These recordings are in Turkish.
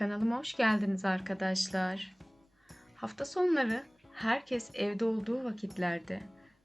Kanalıma hoş geldiniz arkadaşlar. Hafta sonları herkes evde olduğu vakitlerde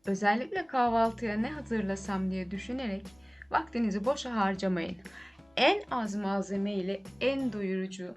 özellikle kahvaltıya ne hazırlasam diye düşünerek vaktinizi boşa harcamayın. En az malzeme ile en doyurucu,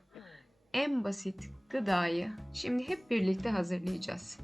en basit gıdayı şimdi hep birlikte hazırlayacağız.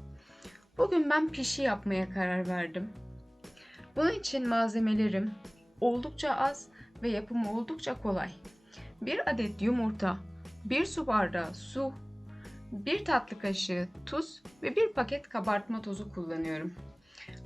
Bugün ben pişi yapmaya karar verdim. Bunun için malzemelerim oldukça az ve yapımı oldukça kolay. 1 adet yumurta, 1 su bardağı su, 1 tatlı kaşığı tuz ve 1 paket kabartma tozu kullanıyorum.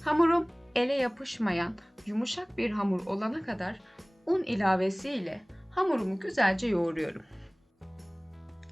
Hamurum ele yapışmayan yumuşak bir hamur olana kadar un ilavesiyle hamurumu güzelce yoğuruyorum.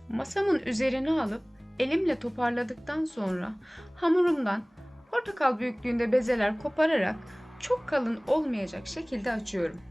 Masamın üzerine alıp elimle toparladıktan sonra hamurumdan portakal büyüklüğünde bezeler kopararak çok kalın olmayacak şekilde açıyorum.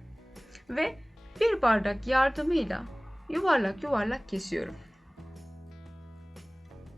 Ve bir bardak yardımıyla yuvarlak yuvarlak kesiyorum.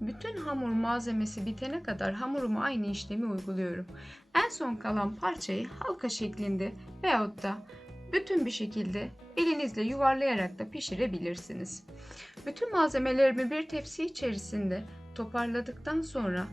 Bütün hamur malzemesi bitene kadar hamuruma aynı işlemi uyguluyorum. En son kalan parçayı halka şeklinde veyahut da bütün bir şekilde elinizle yuvarlayarak da pişirebilirsiniz. Bütün malzemelerimi bir tepsi içerisinde toparladıktan sonra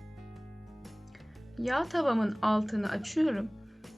yağ tavamın altını açıyorum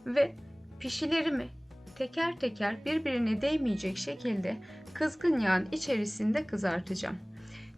ve pişilerimi teker teker birbirine değmeyecek şekilde kızgın yağın içerisinde kızartacağım.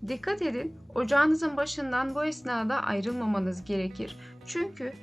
Dikkat edin ocağınızın başından bu esnada ayrılmamanız gerekir. Çünkü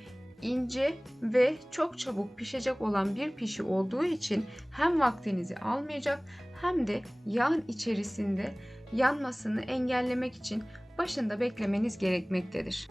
ince ve çok çabuk pişecek olan bir pişi olduğu için hem vaktinizi almayacak hem de yağın içerisinde yanmasını engellemek için başında beklemeniz gerekmektedir.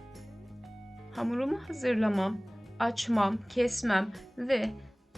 Hamurumu hazırlamam, açmam, kesmem ve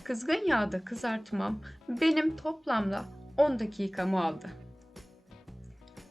kızgın yağda kızartmam benim toplamda 10 dakikamı aldı.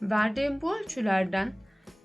Verdiğim bu ölçülerden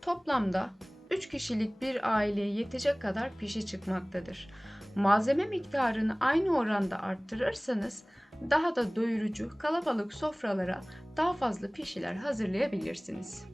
toplamda 3 kişilik bir aileye yetecek kadar pişi çıkmaktadır. Malzeme miktarını aynı oranda arttırırsanız daha da doyurucu kalabalık sofralara daha fazla pişiler hazırlayabilirsiniz.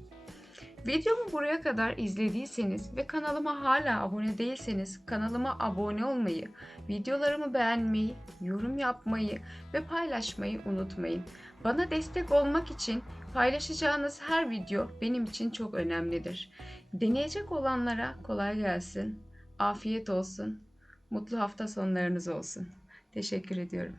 Videomu buraya kadar izlediyseniz ve kanalıma hala abone değilseniz kanalıma abone olmayı, videolarımı beğenmeyi, yorum yapmayı ve paylaşmayı unutmayın. Bana destek olmak için paylaşacağınız her video benim için çok önemlidir. Deneyecek olanlara kolay gelsin, afiyet olsun, mutlu hafta sonlarınız olsun. Teşekkür ediyorum.